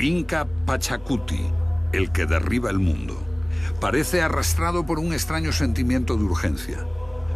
Inca Pachacuti, el que derriba el mundo. Parece arrastrado por un extraño sentimiento de urgencia.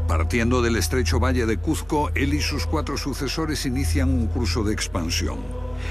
Partiendo del estrecho valle de Cuzco, él y sus cuatro sucesores inician un curso de expansión.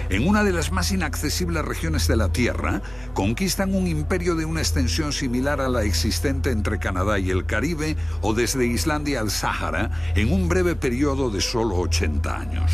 En una de las más inaccesibles regiones de la Tierra, conquistan un imperio de una extensión similar a la existente entre Canadá y el Caribe o desde Islandia al Sáhara en un breve periodo de solo 80 años.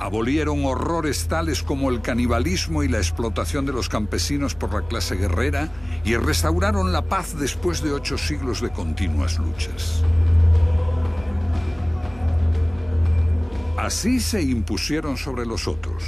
Abolieron horrores tales como el canibalismo y la explotación de los campesinos por la clase guerrera y restauraron la paz después de ocho siglos de continuas luchas. Así se impusieron sobre los otros.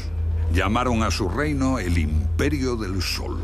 Llamaron a su reino el Imperio del Sol.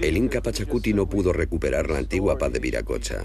El Inca Pachacuti no pudo recuperar la antigua paz de Viracocha.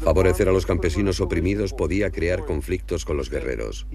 Favorecer a los campesinos oprimidos podía crear conflictos con los guerreros.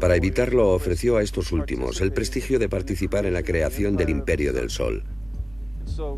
Para evitarlo ofreció a estos últimos el prestigio de participar en la creación del Imperio del Sol.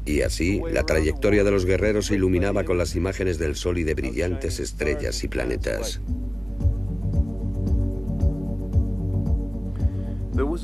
Y así, la trayectoria de los guerreros se iluminaba con las imágenes del Sol y de brillantes estrellas y planetas.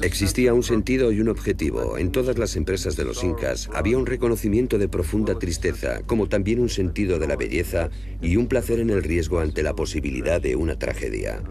Existía un sentido y un objetivo. En todas las empresas de los incas había un reconocimiento de profunda tristeza, como también un sentido de la belleza y un placer en el riesgo ante la posibilidad de una tragedia.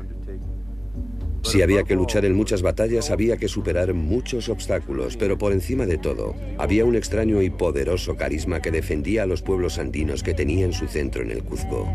Si había que luchar en muchas batallas, había que superar muchos obstáculos, pero por encima de todo, había un extraño y poderoso carisma que defendía a los pueblos andinos que tenían su centro en el Cuzco.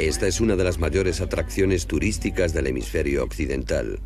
Esta es una de las mayores atracciones turísticas del hemisferio occidental,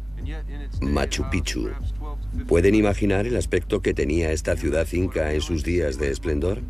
Machu Picchu. ¿Pueden imaginar el aspecto que tenía esta ciudad inca en sus días de esplendor?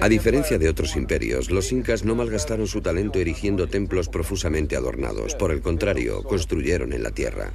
A diferencia de otros imperios, los incas no malgastaron su talento erigiendo templos profusamente adornados. Por el contrario, construyeron en la tierra.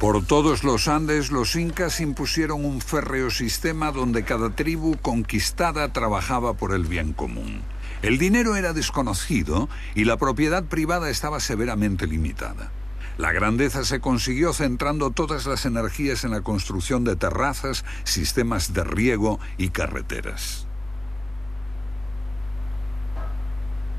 Por todos los Andes, los incas impusieron un férreo sistema donde cada tribu conquistada trabajaba por el bien común. El dinero era desconocido y la propiedad privada estaba severamente limitada. La grandeza se consiguió centrando todas las energías en la construcción de terrazas, sistemas de riego y carreteras.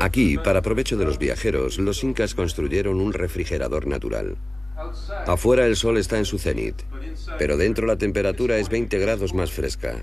Aquí, para provecho de los viajeros, los incas construyeron un refrigerador natural. Afuera el sol está en su cenit, pero dentro la temperatura es 20 grados más fresca.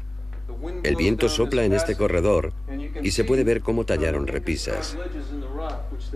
El viento sopla en este corredor y se puede ver cómo tallaron repisas.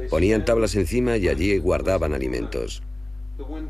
Ponían tablas encima y allí guardaban alimentos.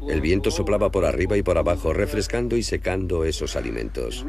El viento soplaba por arriba y por abajo, refrescando y secando esos alimentos.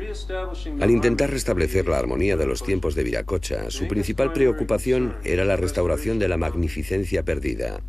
Al intentar restablecer la armonía de los tiempos de Viracocha, su principal preocupación era la restauración de la magnificencia perdida.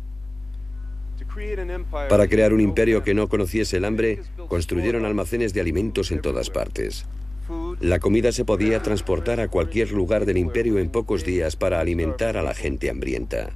Para crear un imperio que no conociese el hambre, construyeron almacenes de alimentos en todas partes. La comida se podía transportar a cualquier lugar del imperio en pocos días para alimentar a la gente hambrienta.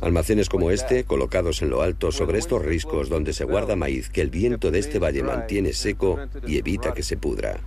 Almacenes como este, colocados en lo alto sobre estos riscos donde se guarda maíz que el viento de este valle mantiene seco y evita que se pudra.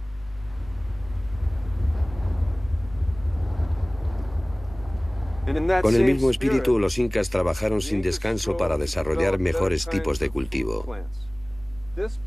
Con el mismo espíritu, los incas trabajaron sin descanso para desarrollar mejores tipos de cultivo.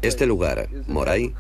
Este lugar, Moray,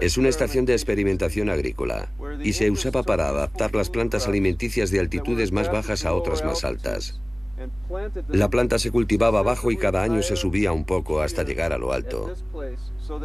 es una estación de experimentación agrícola y se usaba para adaptar las plantas alimenticias de altitudes más bajas a otras más altas. La planta se cultivaba abajo y cada año se subía un poco hasta llegar a lo alto.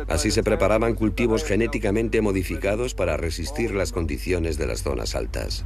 Así se preparaban cultivos genéticamente modificados para resistir las condiciones de las zonas altas.